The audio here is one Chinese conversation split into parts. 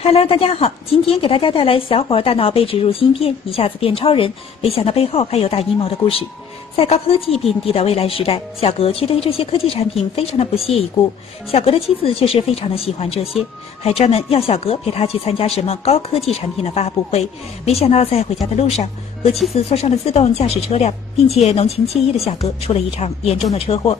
Hello，大家好，今天给大家带来小伙大脑被植入芯片，一下子变超人，没想到背后还有大阴谋的故事。在高科技遍地的未来时代，小格却对这些科技产品非常的不屑一顾。小格的妻子却是非常的喜欢这些，还专门要小格陪他去参加什么高科技产品的发布会。没想到在回家的路上，和妻子坐上了自动驾驶车辆，并且浓情惬意的小格出了一场严重的车祸。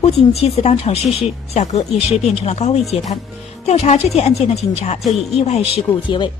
不仅妻子当场逝世，小格也是变成了高位截瘫。调查这件案件的警察就以意外事故结尾，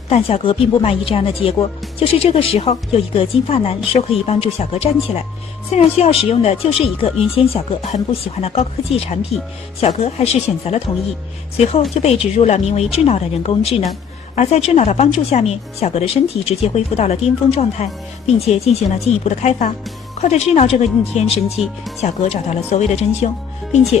但小哥并不满意这样的结果。就是这个时候，有一个金发男说可以帮助小哥站起来，虽然需要使用的就是一个原先小哥很不喜欢的高科技产品，小哥还是选择了同意。随后就被植入了名为智脑的人工智能，而在智脑的帮助下面，小哥的身体直接恢复到了巅峰状态，并且进行了进一步的开发。靠着智脑这个逆天神器，小格找到了所谓的真凶，并且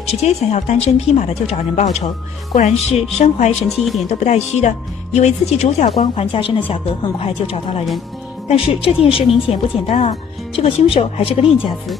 直接想要单身匹马的就找人报仇。果然是身怀神器，一点都不带虚的。以为自己主角光环加身的小格，很快就找到了人。但是这件事明显不简单啊！这个凶手还是个练家子。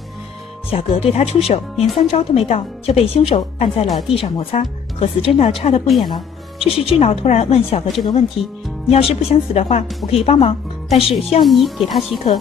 小格对他出手，连三招都没到，就被凶手按在了地上摩擦，和死真的差得不远了。这时智脑突然问小格这个问题：“你要是不想死的话，我可以帮忙，但是需要你给他许可。”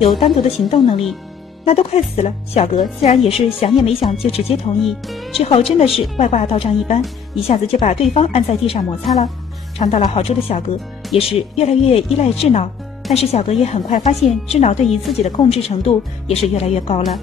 有单独的行动能力，那都快死了。小格自然也是想也没想就直接同意。之后真的是外挂到账一般，一下子就把对方按在地上摩擦了。尝到了好处的小格也是越来越依赖智脑，但是小格也很快发现智脑对于自己的控制程度也是越来越高了。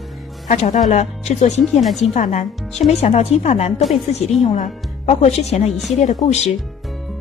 他找到了制作芯片的金发男，却没想到金发男都被自己利用了，包括之前的一系列的故事。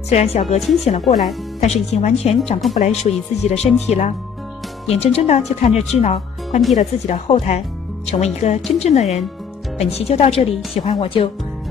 虽然小格清醒了过来，但是已经完全掌控不来属于自己的身体了。眼睁睁的就看着智脑关闭了自己的后台，成为一个真正的人。本期就到这里，喜欢我就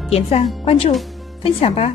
点赞、关注、分享吧。